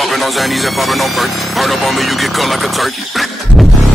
popping on Zannies and popping on Perk. Heard up on me, you get cut like a turkey.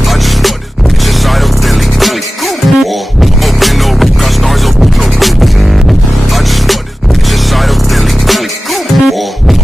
I just wanted bitch inside of Billy. Or I'm a window, got stars up. No. I just wanted bitch inside of Billy. Or